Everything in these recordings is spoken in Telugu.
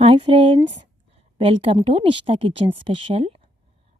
Hi friends welcome to Nishtha kitchen special.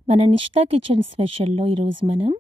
మన నిష్తా కిచెన్ స్పెషల్లో ఈరోజు మనం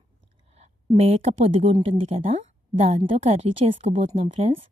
మేక పొదుగు ఉంటుంది కదా దాంతో కర్రీ చేసుకోబోతున్నాం ఫ్రెండ్స్.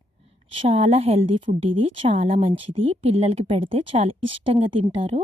చాలా హెల్దీ ఫుడ్ ఇది చాలా మంచిది. పిల్లలకి పెడితే చాలా ఇష్టంగా తింటారు.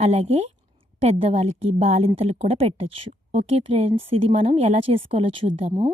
అలాగే పెద్దవాళ్ళకి బాలింతలకు కూడా పెట్టచ్చు. ఓకే ఫ్రెండ్స్ ఇది మనం ఎలా చేసుకోవాలో చూద్దాము.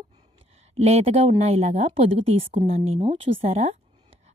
లేతగా ఉన్న ఇలాగా పొదుగు తీసుకున్నాను నేను చూసారా?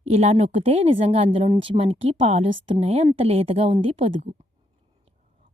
ఇలా నొక్కితే నిజంగా అందులో నుంచి మనకి పాలు వస్తున్నాయి. అంత లేతగా ఉంది పొదుగు.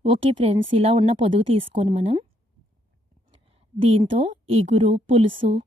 ఓకే ఫ్రెండ్స్ ఇలా ఉన్న పొదుగు తీసుకొని మనం దీంతో ఇగురు పులుసు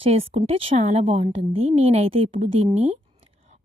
చేసుకుంటే చాలా బాగుంటుంది. నేనైతే ఇప్పుడు దీన్ని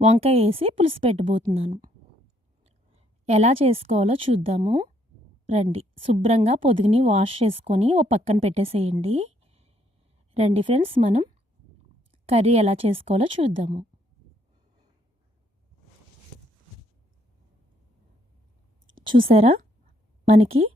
వంకాయ వేసి పులుసు పెట్టబోతున్నాను. ఎలా చేసుకోవాలో చూద్దాము. రండి. శుభ్రంగా పొదుగుని వాష్ చేసుకొని ఓ పక్కన పెట్టేసేయండి. రండి ఫ్రెండ్స్ మనం కర్రీ ఎలా చేసుకోవాలో చూద్దాము. చూసారా? మనకి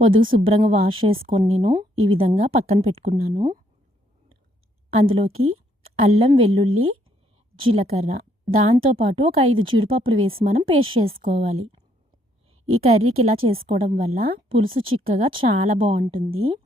పొదుగు శుభ్రంగా వాష్ చేసుకొని నేను ఈ విధంగా పక్కన పెట్టుకున్నాను. అందులోకి అల్లం వెల్లుల్లి జీలకర్ర. దాంతోపాటు ఒక ఐదు జీడిపప్పులు వేసి మనం పేస్ట్ చేసుకోవాలి. ఈ కర్రీకి ఇలా చేసుకోవడం వల్ల పులుసు చిక్కగా చాలా బాగుంటుంది.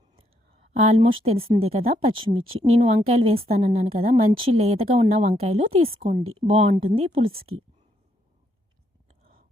ఆల్మోస్ట్ తెలిసిందే కదా పచ్చిమిర్చి. నేను వంకాయలు వేస్తానన్నాను కదా మంచి లేతగా ఉన్న వంకాయలు తీసుకోండి. బాగుంటుంది పులుసుకి.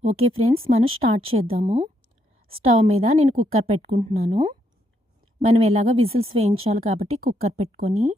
ఓకే ఫ్రెండ్స్ మనం స్టార్ట్ చేద్దాము. స్టవ్ మీద నేను కుక్కర్ పెట్టుకుంటున్నాను. మనం ఎలాగో విజిల్స్ వేయించాలి కాబట్టి కుక్కర్ పెట్టుకొని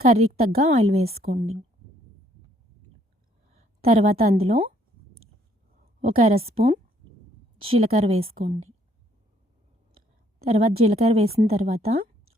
కర్రీకి తగ్గ ఆయిల్ వేసుకోండి. తర్వాత అందులో ఒక అర స్పూన్ జీలకర్ర వేసుకోండి. తర్వాత జీలకర్ర వేసిన తర్వాత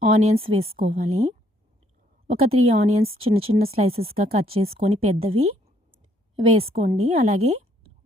ఆనియన్స్ వేసుకోవాలి. ఒక త్రీ ఆనియన్స్ చిన్న చిన్న స్లైసెస్గా కట్ చేసుకొని పెద్దవి వేసుకోండి. అలాగే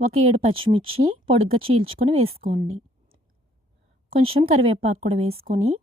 ఒక ఏడు పచ్చిమిర్చి పొడుగ్గా చీల్చుకొని వేసుకోండి. కొంచెం కరివేపాకు కూడా వేసుకొని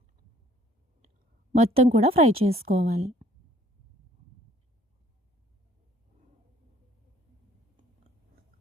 మొత్తం కూడా ఫ్రై చేసుకోవాలి.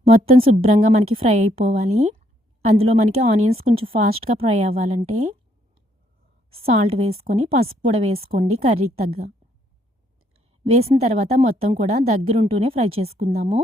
మొత్తం శుభ్రంగా మనకి ఫ్రై అయిపోవాలి. అందులో మనకి ఆనియన్స్ కొంచెం ఫాస్ట్గా ఫ్రై అవ్వాలంటే సాల్ట్ వేసుకొని పసుపు కూడా వేసుకోండి కర్రీకి తగ్గ. వేసిన తర్వాత మొత్తం కూడా దగ్గరుంటూనే ఫ్రై చేసుకుందాము.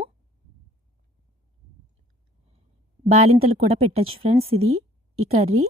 బాలింతలు కూడా పెట్టచ్చు ఫ్రెండ్స్ ఇది. ఈ కర్రీ.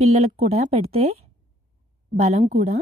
పిల్లలకు కూడా పెడితే బలం కూడా.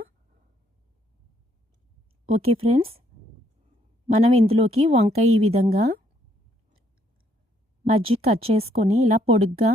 Okay friends. మనం ఇందులోకి వంకాయ ఈ విధంగా మజ్జిగ కట్ చేసుకొని ఇలా పొడుగ్గా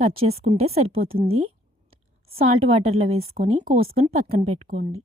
కట్ చేసుకుంటే సరిపోతుంది. సాల్ట్ వాటర్లో వేసుకొని కోసుకొని పక్కన పెట్టుకోండి.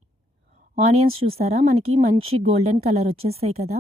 ఆనియన్స్ చూసారా? మనకి మంచి గోల్డెన్ కలర్ వచ్చేస్తాయి కదా.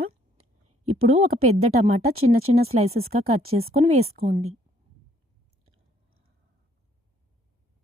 ఇప్పుడు ఒక పెద్ద టమాటా చిన్న చిన్న స్లైసెస్గా కట్ చేసుకొని వేసుకోండి.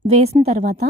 వేసిన తర్వాత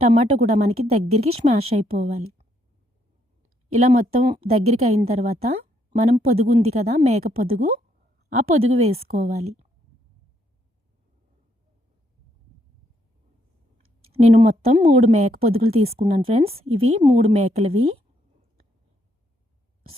టమాటో కూడా మనకి దగ్గరికి స్మాష్ అయిపోవాలి. ఇలా మొత్తం దగ్గరికి అయిన తర్వాత మనం పొదుగు ఉంది కదా మేక పొదుగు ఆ పొదుగు వేసుకోవాలి. నేను మొత్తం మూడు మేక పొదుగులు తీసుకున్నాను ఫ్రెండ్స్ ఇవి మూడు మేకలవి.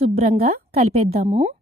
శుభ్రంగా కలిపేద్దాము.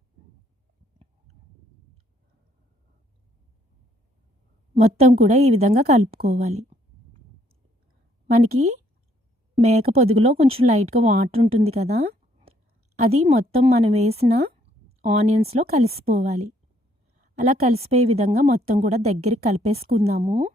మొత్తం కూడా ఈ విధంగా కలుపుకోవాలి. మనకి మేక పొదుగులో కొంచెం లైట్గా వాటర్ ఉంటుంది కదా అది మొత్తం మనం వేసిన ఆనియన్స్లో కలిసిపోవాలి. అలా కలిసిపోయే విధంగా మొత్తం కూడా దగ్గరికి కలిపేసుకుందాము.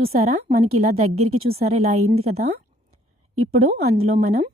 చూసారా? మనకి ఇలా దగ్గరికి చూసారా? ఇలా అయింది కదా. ఇప్పుడు అందులో మనం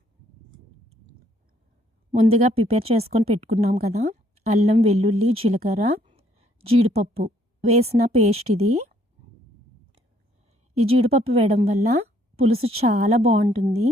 ముందుగా ప్రిపేర్ చేసుకొని పెట్టుకున్నాం కదా. అల్లం వెల్లుల్లి జీలకర్ర జీడిపప్పు వేసిన పేస్ట్ ఇది. ఈ జీడిపప్పు వేయడం వల్ల పులుసు చాలా బాగుంటుంది.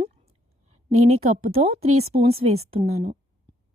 నేను ఈ కప్పుతో త్రీ స్పూన్స్ వేస్తున్నాను.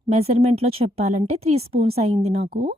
మెజర్మెంట్లో చెప్పాలంటే త్రీ స్పూన్స్ అయింది నాకు.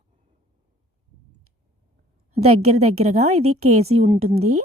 దగ్గర దగ్గరగా ఇది కేజీ ఉంటుంది.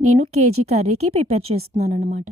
నేను కేజీ కర్రీకి ప్రిపేర్ చేస్తున్నాను అనమాట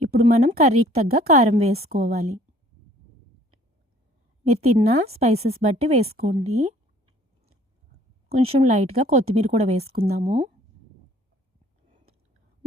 ఇప్పుడు మనం కర్రీకి తగ్గ కారం వేసుకోవాలి. మీరు తిన్న స్పైసెస్ బట్టి వేసుకోండి. కొంచెం లైట్గా కొత్తిమీర కూడా వేసుకుందాము.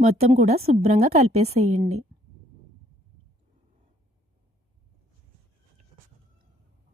మొత్తం కూడా శుభ్రంగా కలిపేసేయండి.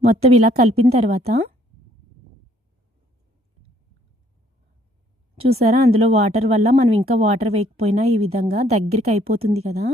మొత్తం ఇలా కలిపిన తర్వాత చూసారా? అందులో వాటర్ వల్ల మనం ఇంకా వాటర్ వేయకపోయినా ఈ విధంగా దగ్గరికి అయిపోతుంది కదా?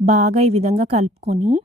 బాగా ఈ విధంగా కలుపుకొని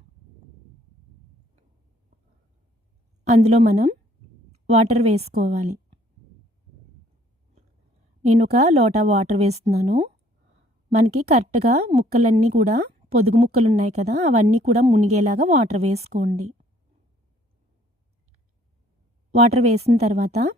అందులో మనం వాటర్ వేసుకోవాలి. నేను ఒక లోటా వాటర్ వేస్తున్నాను. మనకి కరెక్ట్గా ముక్కలన్నీ కూడా పొదుగు ముక్కలు ఉన్నాయి కదా అవన్నీ కూడా మునిగేలాగా వాటర్ వేసుకోండి. వాటర్ వేసిన తర్వాత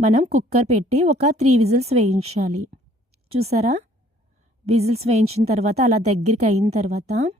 మనం కుక్కర్ పెట్టి ఒక త్రీ విజిల్స్ వేయించాలి. చూసారా? విజిల్స్ వేయించిన తర్వాత అలా దగ్గరికి అయిన తర్వాత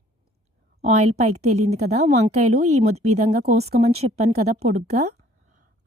ఆయిల్ పైకి తేలింది కదా వంకాయలు ఈ విధంగా కోసుకోమని చెప్పాను కదా పొడుగ్గా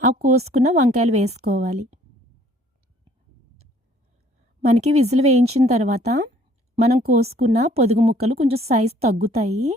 ఆ కోసుకున్న వంకాయలు వేసుకోవాలి. మనకి విజిల్ వేయించిన తర్వాత మనం కోసుకున్న పొదుగు ముక్కలు కొంచెం సైజ్ తగ్గుతాయి.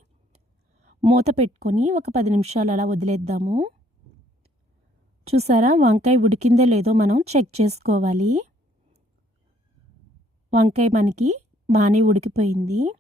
మూత పెట్టుకొని ఒక పది నిమిషాలు అలా వదిలేద్దాము. చూసారా వంకాయ ఉడికిందో లేదో మనం చెక్ చేసుకోవాలి. వంకాయ మనకి బాగానే ఉడికిపోయింది.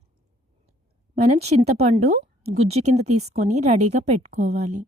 మనం చింతపండు గుజ్జు కింద తీసుకొని రెడీగా పెట్టుకోవాలి.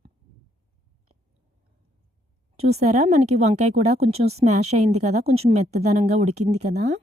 చూసారా? మనకి వంకాయ కూడా కొంచెం స్మాష్ అయింది కదా? కొంచెం మెత్తదనంగా ఉడికింది కదా?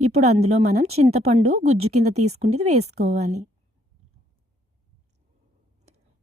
ఇప్పుడు అందులో మనం చింతపండు గుజ్జు కింద తీసుకునేది వేసుకోవాలి.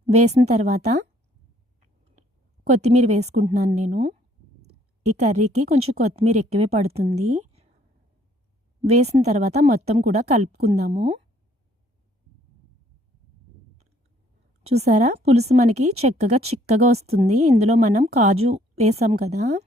వేసిన తర్వాత కొత్తిమీర వేసుకుంటున్నాను నేను. ఈ కర్రీకి కొంచెం కొత్తిమీర ఎక్కువే పడుతుంది. వేసిన తర్వాత మొత్తం కూడా కలుపుకుందాము. చూసారా? పులుసు మనకి చక్కగా చిక్కగా వస్తుంది. ఇందులో మనం కాజు వేసాం కదా.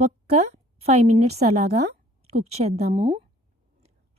ఒక్క ఫైవ్ మినిట్స్ అలాగా కుక్ చేద్దాము.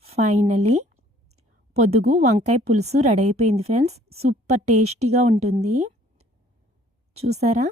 ఫైనలీ పొదుగు వంకాయ పులుసు రెడీ అయిపోయింది ఫ్రెండ్స్. సూపర్ టేస్టీగా ఉంటుంది. చూసారా?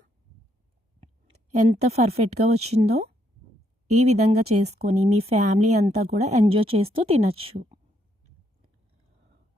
ఎంత పర్ఫెక్ట్గా వచ్చిందో. ఈ విధంగా చేసుకొని మీ ఫ్యామిలీ అంతా కూడా ఎంజాయ్ చేస్తూ తినచ్చు.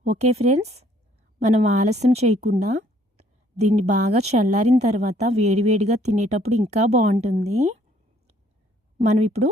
ఓకే ఫ్రెండ్స్ మనం ఆలస్యం చేయకుండా దీన్ని బాగా చల్లారిన తర్వాత వేడివేడిగా తినేటప్పుడు ఇంకా బాగుంటుంది. మనం ఇప్పుడు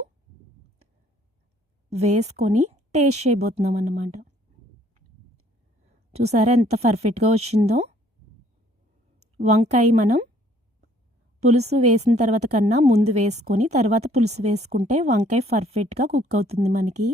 వేసుకొని టేస్ట్ చేయబోతున్నాం అన్నమాట. చూసారా ఎంత పర్ఫెక్ట్గా వచ్చిందో? వంకాయ మనం పులుసు వేసిన తర్వాత కన్నా ముందు వేసుకొని తర్వాత పులుసు వేసుకుంటే వంకాయ పర్ఫెక్ట్గా కుక్ అవుతుంది మనకి.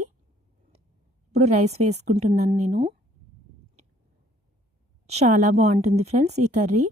ఇప్పుడు రైస్ వేసుకుంటున్నాను నేను. చాలా బాగుంటుంది ఫ్రెండ్స్ ఈ కర్రీ.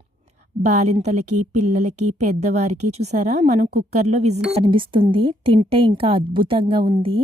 బాలింతలకి పిల్లలకి పెద్దవారికి చూసారా? మనం కుక్కర్లో విజిల్ కనిపిస్తుంది. తింటే ఇంకా అద్భుతంగా ఉంది.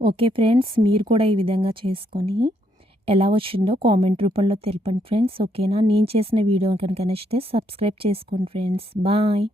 ఓకే ఫ్రెండ్స్ మీరు కూడా ఈ విధంగా చేసుకొని ఎలా వచ్చిందో కామెంట్ రూపంలో తెలపండి ఫ్రెండ్స్. ఓకేనా? నేను చేసిన వీడియో కనుక నచ్చితే సబ్స్క్రైబ్ చేసుకోండి ఫ్రెండ్స్. బాయ్.